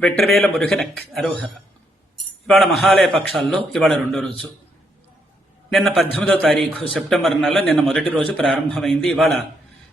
వెట్రవేల మురుగనక్ అరోహర. ఇవాళ మహాలయ పక్షాల్లో ఇవాళ రెండో రోజు. నిన్న పద్దెనిమిదవ తారీఖు సెప్టెంబర్ నెల నిన్న మొదటి రోజు ప్రారంభమైంది. ఇవాళ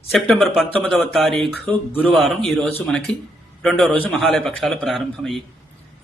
సెప్టెంబర్ పంతొమ్మిదవ తారీఖు గురువారం ఈ రోజు మనకి రెండో రోజు మహాలయ పక్షాలు ప్రారంభమయ్యి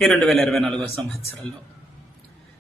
ఈ రెండు వేల ఇరవై నాలుగవ సంవత్సరంలో.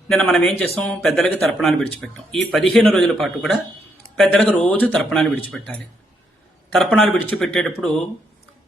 నిన్న మనం ఏం చేసాం? పెద్దలకు తర్పణాలు విడిచిపెట్టాం. ఈ పదిహేను రోజుల పాటు కూడా పెద్దలకు రోజు తర్పణాలు విడిచిపెట్టాలి. తర్పణాలు విడిచిపెట్టేటప్పుడు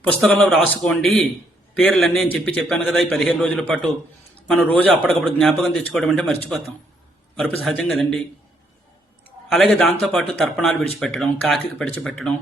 పుస్తకంలో రాసుకోండి. పేర్లన్నీ అని చెప్పి చెప్పాను కదా ఈ పదిహేను రోజుల పాటు మనం రోజు అప్పటికప్పుడు జ్ఞాపకం తెచ్చుకోవడం అంటే మర్చిపోతాం. మరుపు సహజం కదండి. అలాగే దాంతోపాటు తర్పణాలు విడిచిపెట్టడం కాకికి పిడిచిపెట్టడం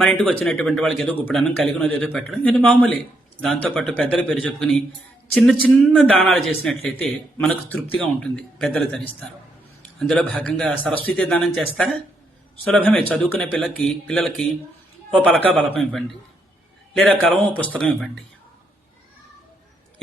మన ఇంటికి వచ్చినటువంటి వాళ్ళకి ఏదో గుప్పడన్నం కలిగినది ఏదో పెట్టడం ఇది మామూలే. దాంతోపాటు పెద్దల పేరు చెప్పుకుని చిన్న చిన్న దానాలు చేసినట్లయితే మనకు తృప్తిగా ఉంటుంది. పెద్దలు ధరిస్తారు. అందులో భాగంగా సరస్వతి దానం చేస్తారా? సులభమే. చదువుకునే పిల్లకి పిల్లలకి ఓ పలక బలపం ఇవ్వండి. లేదా కలము పుస్తకం ఇవ్వండి.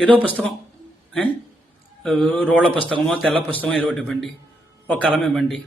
ఏదో పుస్తకం రోళ్ళ రోళ్ళ పుస్తకమో తెల్ల పుస్తకమో ఏదో ఒకటి ఇవ్వండి. ఒక కలం ఇవ్వండి.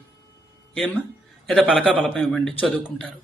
ఏమ్మా? లేదా పలక బలపం ఇవ్వండి. చదువుకుంటారు.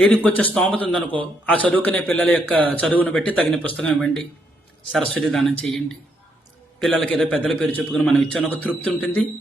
లేదు ఇంకొంచెం స్తోమత ఉందనుకో ఆ చదువుకునే పిల్లల యొక్క చదువును బట్టి తగిన పుస్తకం ఇవ్వండి. సరస్వతి దానం చేయండి. పిల్లలకి ఏదో పెద్దల పేరు చెప్పుకుని మనం ఇచ్చాను ఒక తృప్తి ఉంటుంది.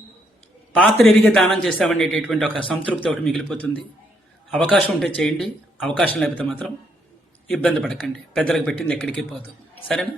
పాత్ర ఎరిగి దానం చేస్తామనేటటువంటి ఒక సంతృప్తి ఒకటి మిగిలిపోతుంది. అవకాశం ఉంటే చేయండి. అవకాశం లేకపోతే మాత్రం ఇబ్బంది పడకండి. పెద్దలకు పెట్టింది ఎక్కడికి పోదు. సరేనా?